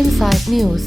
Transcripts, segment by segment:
Inside News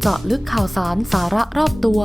เจาะลึกข่าวสารสาระรอบตัว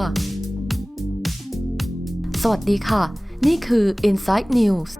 สวัสดีค่ะ นี่คือ Inside News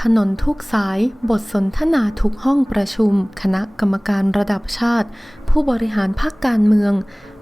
ถนนทุกสาย บทสนทนาทุกห้องประชุม คณะกรรมการระดับชาติ ผู้บริหารภาคการเมือง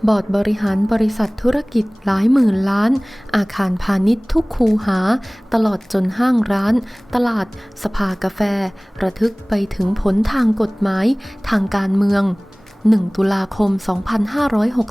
บอร์ดบริหารบริษัทธุรกิจหลายหมื่นล้าน อาคารพาณิชย์ทุกคูหา ตลอดจนห้างร้าน ตลาด สภากาแฟ ระทึกไปถึงผลทางกฎหมาย ทางการเมือง 1 ตุลาคม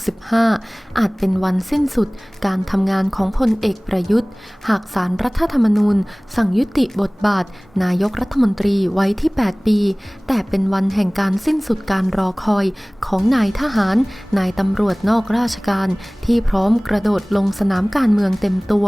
2565 อาจเป็นวันสิ้นสุดการทำงานของพลเอกประยุทธ์ หากสารรัฐธรรมนูญ สั่งยุติบทบาท นายกรัฐมนตรีไว้ที่ 8 ปี แต่เป็นวันแห่งการสิ้นสุดการรอคอยของนายทหาร นายตำรวจนอกราชการ ที่พร้อมกระโดดลงสนามการเมืองเต็มตัว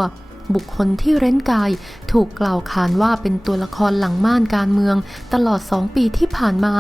บุคคลที่เร้นกาย ถูกกล่าวขานว่าเป็นตัวละครหลังม่านการเมือง ตลอด 2 ปีที่ผ่านมา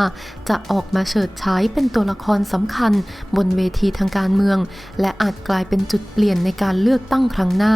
จะออกมาเฉิดฉายเป็นตัวละครสำคัญ บนเวทีทางการเมือง และอาจกลายเป็นจุดเปลี่ยนในการเลือกตั้งครั้งหน้า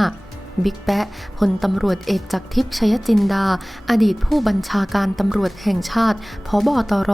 บิ๊กแปะพลตำรวจเอกจากทิพย์ชัยจินดา อดีตผู้บัญชาการตำรวจแห่งชาติพบตร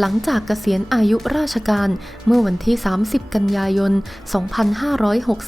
หลังจากเกษียณอายุราชการเมื่อวันที่ 30 กันยายน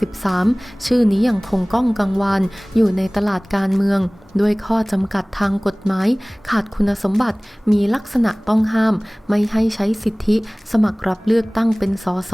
2563 ชื่อนี้ยังคงก้องกังวานอยู่ในตลาดการเมือง ด้วยข้อจำกัดทางกฎหมาย ขาดคุณสมบัติมีลักษณะต้องห้าม ไม่ให้ใช้สิทธิ สมัครรับเลือกตั้งเป็นสส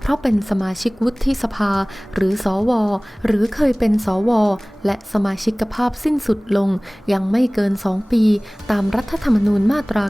เพราะเป็นสมาชิกวุฒิสภา หรือสว หรือเคยเป็นสว และสมาชิกภาพสิ้นสุดลง ยังไม่เกิน 2 ปี ตามรัฐธรรมนูญมาตรา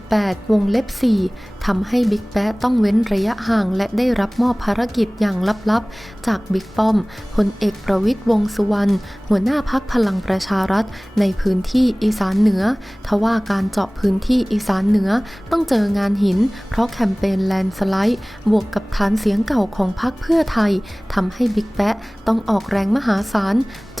98 วงเล็บ 4ทำให้บิ๊กแป๊ะต้องเว้นระยะห่างและได้รับมอบภารกิจอย่างลับๆ จากบิ๊กป้อมพลเอกประวิตยวงสุวรรณหัวหน้าพักพลังประชารัฐในพื้นที่อีสานเหนือ ทว่าการเจาะพื้นที่อีสานเหนือต้องเจองานหิน เพราะแคมเปญแลนสไลด์ บวกกับฐานเสียงเก่าของพรรคเพื่อไทยทำให้บิ๊กแป๊ะต้องออกแรงมหาศาล โ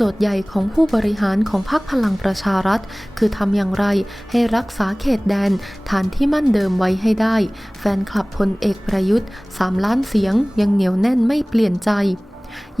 จทย์ใหญ่ของผู้บริหารของพรรคพลังประชารัฐ คือทำอย่างไรให้รักษาเขตแดน ฐานที่มั่นเดิมไว้ให้ได้ แฟนคลับพลเอกประยุทธ์ 3 ล้านเสียงยังเหนียวแน่นไม่เปลี่ยนใจ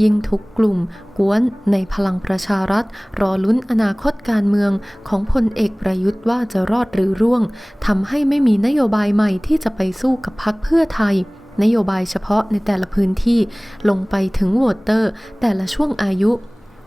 ยิ่งทุกกลุ่มกวนในพลังประชารัฐ รอลุ้นอนาคตการเมืองของพลเอกประยุทธ์ว่าจะรอดหรือร่วงทำให้ไม่มีนโยบายใหม่ที่จะไปสู้กับพรรคเพื่อไทยนโยบายเฉพาะในแต่ละพื้นที่ลงไปถึงโหวตเตอร์ แต่ละช่วงอายุ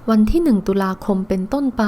วันที่ 1 ตุลาคมเป็นต้นไป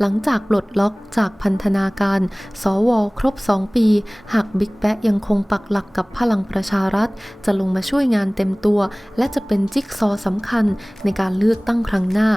หลังจากปลดล็อกจากพันธนาการ สวครบ 2 ปี หากบิ๊กแป๊ะยังคงปักหลักกับพลังประชารัฐ จะลงมาช่วยงานเต็มตัว และจะเป็นจิ๊กซอสำคัญในการเลือกตั้งครั้งหน้า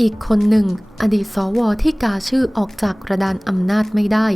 อีกคนหนึ่ง อดีตสวที่กาชื่อออกจากกระดานอำนาจไม่ได้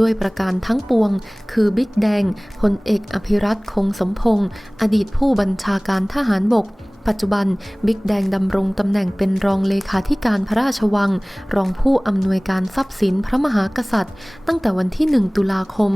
ด้วยประการทั้งปวง คือบิ๊กแดงพลเอกอภิรัตคงสมพงศ์อดีตผู้บัญชาการทหารบกปัจจุบันบิ๊กแดงดำรงตำแหน่งเป็นรองเลขาธิการพระราชวัง รองผู้อำนวยการทรัพย์สินพระมหากษัตริย์ ตั้งแต่วันที่ 1 ตุลาคม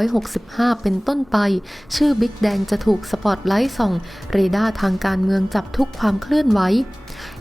2565 เป็นต้นไป ชื่อบิ๊กแดงจะถูกสปอตไลท์ส่อง เรดาร์ทางการเมืองจับทุกความเคลื่อนไหว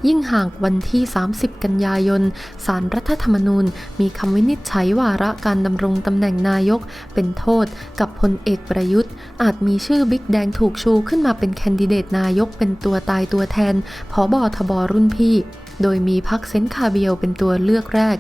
ยิ่งห่างวันที่ 30 กันยายนสารรัฐธรรมนูญ มีคำวินิจฉัยวาระการดำรงตำแหน่งนายก เป็นโทษกับพลเอกประยุทธ์ อาจมีชื่อบิ๊กแดงถูกชูขึ้นมาเป็นแคนดิเดตนายกเป็นตัวตายตัวแทนผอบอทบรุ่นพี่โดยมีพักเซนต์คาเบียวเป็นตัวเลือกแรก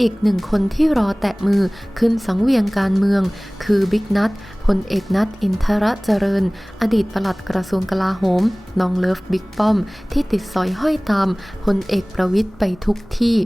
อีกหนึ่งคนที่รอแตะมือขึ้นสังเวียงการเมือง คือบิ๊กนัทพลเอกนัทอินทรเจริญ อดีตปลัดกระทรวงกลาโหมน้องเลิฟบิ๊กป้อม ที่ติดสอยห้อยตามพลเอกประวิทย์ไปทุกที่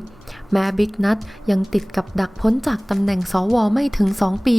แม้บิ๊กนัทยังติดกับดักพ้นจากตำแหน่งสวไม่ถึง 2 ปี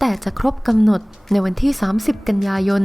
แต่จะครบกำหนดในวันที่ 30 กันยายน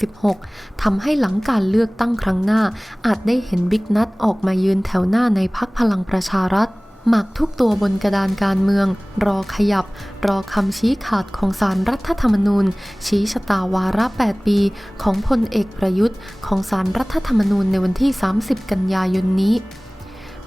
2566 ทำให้หลังการเลือกตั้งครั้งหน้า อาจได้เห็นบิ๊กนัทออกมายืนแถวหน้าในพักพลังประชารัฐ หมักทุกตัวบนกระดานการเมือง รอขยับ รอคำชี้ขาดของสารรัฐธรรมนูญ ชี้ชะตาวาระ 8 ปี ของพลเอกประยุทธ์ ของสารรัฐธรรมนูญในวันที่ 30 กันยายนนี้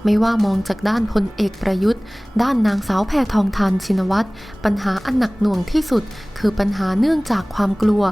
ไม่ว่ามองจากด้านพลเอกประยุทธ์ ด้านนางสาวแพทองทานชินวัตร ปัญหาอันหนักหน่วงที่สุด คือปัญหาเนื่องจากความกลัว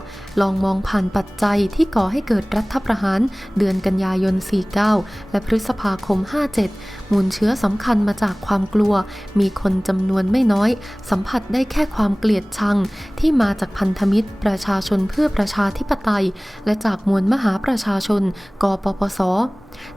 ลองมองผ่านปัจจัยที่ก่อให้เกิดรัฐประหาร เดือนกันยายน 49 และพฤษภาคม 57 มูลเชื้อสำคัญมาจากความกลัว มีคนจำนวนไม่น้อย สัมผัสได้แค่ความเกลียดชัง ที่มาจากพันธมิตร ประชาชนเพื่อประชาธิปไตย และจากมวลมหาประชาชน กปปส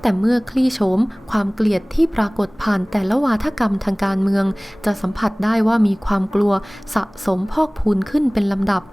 แต่เมื่อคลี่โฉมความเกลียดที่ปรากฏผ่านแต่ละวาทกรรมทางการเมือง จะสัมผัสได้ว่ามีความกลัวสะสมพอกพูนขึ้นเป็นลำดับ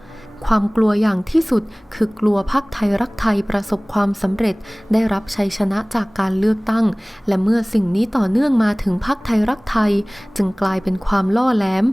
ความกลัวอย่างที่สุดคือกลัวพักไทยรักไทยประสบความสำเร็จ ได้รับชัยชนะจากการเลือกตั้ง และเมื่อสิ่งนี้ต่อเนื่องมาถึงพักไทยรักไทย จึงกลายเป็นความล่อแหลม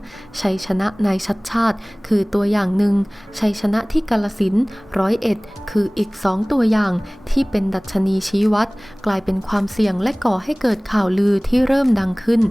ชัยชนะนายชัดชาติ คือตัวอย่างหนึ่ง ชัยชนะที่กาลสินร้อยเอ็ดคืออีกสองตัวอย่างที่เป็นดัชนีชี้วัด กลายเป็นความเสี่ยงและก่อให้เกิดข่าวลือที่เริ่มดังขึ้น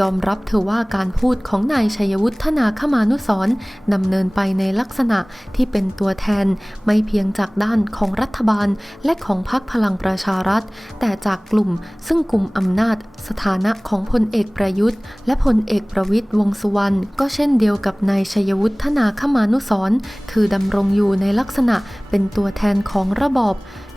ยอมรับเถอะว่าการพูดของนายชัยวุฒิธนาคมานุสรณ์ดำเนินไปในลักษณะที่เป็นตัวแทนไม่เพียงจากด้านของรัฐบาลและของพรรคพลังประชารัฐ แต่จากกลุ่มซึ่งกลุ่มอำนาจ สถานะของพลเอกประยุทธ์ และพลเอกประวิตยวงษ์สุวรรณก็เช่นเดียวกับนายชัยวุฒิธนาคมานุสร์คือดำรงอยู่ในลักษณะเป็นตัวแทนของระบอบ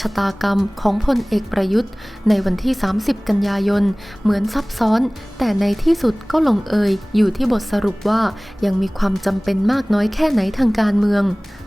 ชะตากรรมของพลเอกประยุทธ์ ในวันที่ 30 กันยายน เหมือนซับซ้อน แต่ในที่สุดก็ลงเอยอยู่ที่บทสรุปว่ายังมีความจำเป็นมากน้อยแค่ไหนทางการเมือง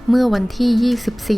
เมื่อวันที่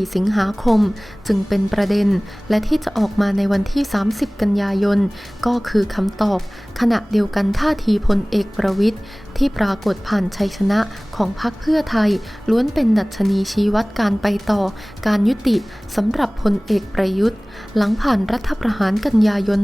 24 สิงหาคม จึงเป็นประเด็น และที่จะออกมาในวันที่ 30 กันยายน ก็คือคำตอบ ขณะเดียวกันท่าทีพลเอกประวิทย์ที่ปรากฏผ่านชัยชนะของพรรคเพื่อไทย ล้วนเป็นดัชนีชี้วัดการไปต่อ การยุติสำหรับพลเอกประยุทธ์ หลังผ่านรัฐประหารกันยายน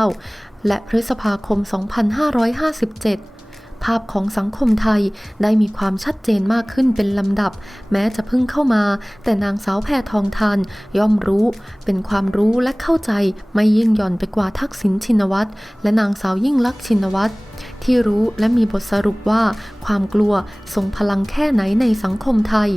2549 และพฤษภาคม 2557 ภาพของสังคมไทยได้มีความชัดเจนมากขึ้นเป็นลำดับ แม้จะเพิ่งเข้ามา แต่นางสาวแพทองทานย่อมรู้ เป็นความรู้และเข้าใจไม่ยิ่งหย่อนไปกว่าทักษิณชินวัตรและนางสาวยิ่งลักษณ์ชินวัตรที่รู้และมีบทสรุปว่า ความกลัวทรงพลังแค่ไหนในสังคมไทย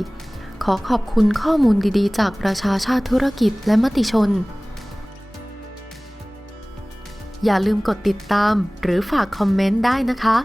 ขอขอบคุณข้อมูลดีๆ จากประชาชาติธุรกิจและมติชน อย่าลืมกดติดตาม หรือฝากคอมเมนต์ได้นะคะ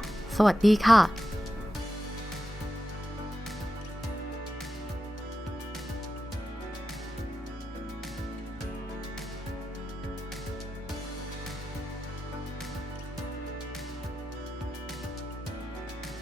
สวัสดีค่ะ